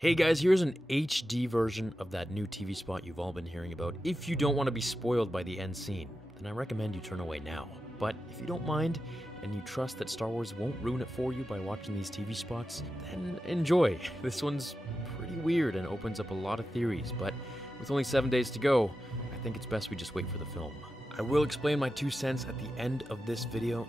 Hey guys, here's an HD version of that new TV spot you've all been hearing about. If you don't want to be spoiled by the end scene, then I recommend you turn away now. But if you don't mind, and you trust that Star Wars won't ruin it for you by watching these TV spots, then enjoy. This one's pretty weird and opens up a lot of theories, but with only seven days to go, I think it's best we just wait for the film. I will explain my two cents at the end of this video,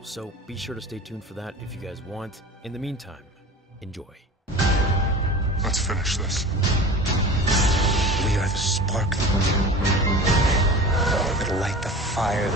so be sure to stay tuned for that if you guys want. In the meantime, enjoy. Let's finish this. We are the spark that'll light the fire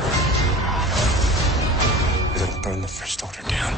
that'll burn the First Order down.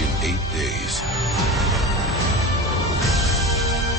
In eight days.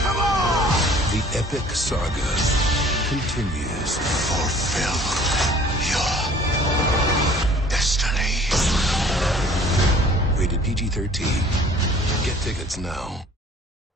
Come on! The epic saga continues. Fulfill your destiny. Rated PG 13. Get tickets now.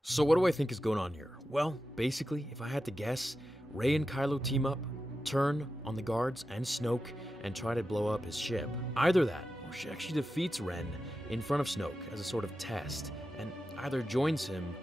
So what do I think is going on here? Well, basically, if I had to guess, Rey and Kylo team up, turn on the guards and Snoke, and try to blow up his ship. Either that, or she actually defeats Ren in front of Snoke as a sort of test, and either joins him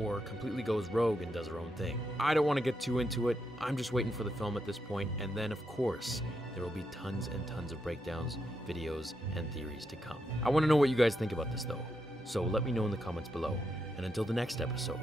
or completely goes rogue and does her own thing. I don't want to get too into it, I'm just waiting for the film at this point, and then of course, there will be tons and tons of breakdowns, videos, and theories to come. I want to know what you guys think about this though, so let me know in the comments below. And until the next episode,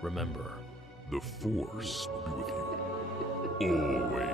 remember The Force will be with you. Always.